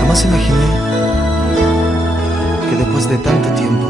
Jamás imaginé que después de tanto tiempo,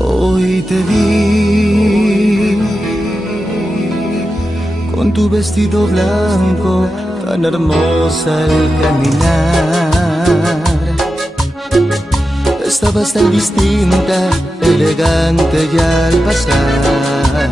hoy te vi con tu vestido blanco, tan hermosa al caminar. Estabas tan distinta, elegante ya al pasar.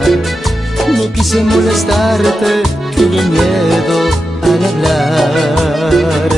No quise molestarte, tuve miedo al hablar.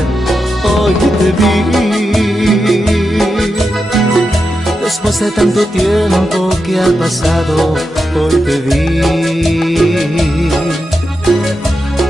Hoy te vi, después de tanto tiempo que ha pasado, hoy te vi.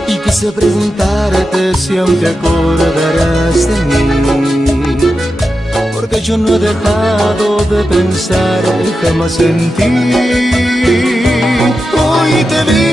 Y quise preguntarte si aún te acordarás de mí porque yo no he dejado de pensar jamás en ti. Hoy te vi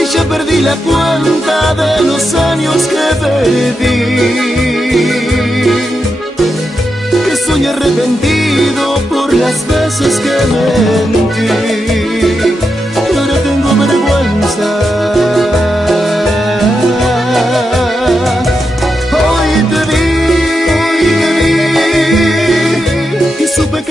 y ya perdí la cuenta de los años que perdí. Que soy arrepentido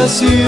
pasión.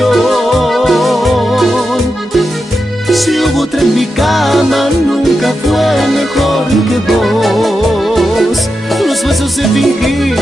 Si hubo otra en mi cama, nunca fue mejor que vos. Los besos se fingían,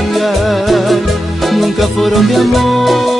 nunca fueron de amor.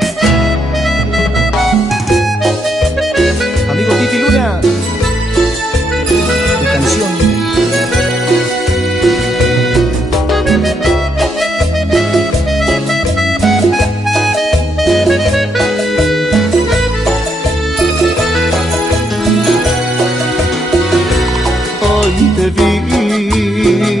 Hoy te vi,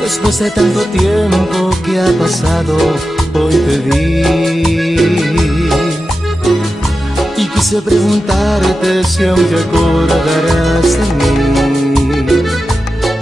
después de tanto tiempo que ha pasado, hoy te vi. Y quise preguntarte si aún te acordarás de mí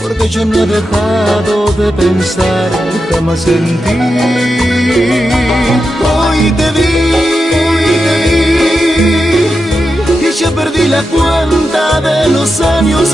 Porque yo no he dejado de pensar jamás en ti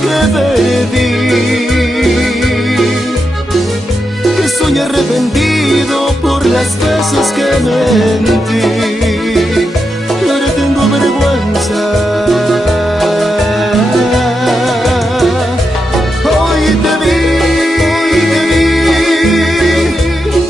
que perdí Que soy arrepentido por las veces que mentí ahora tengo vergüenza. Hoy te vi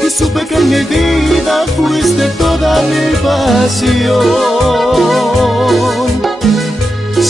y supe que en mi vida fuiste toda mi pasión.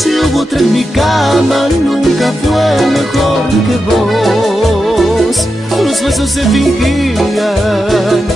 Si hubo otra en mi cama, nunca fue mejor que vos. Los besos se fingían,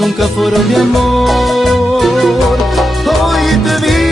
nunca fueron de amor. Hoy te vi.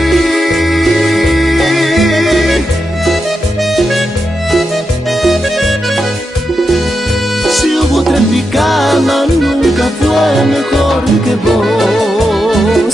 Si hubo otra en mi cama, nunca fue mejor que vos.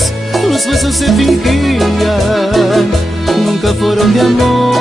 Los besos se fingían, nunca fueron de amor.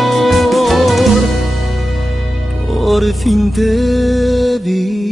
Por fin te vi.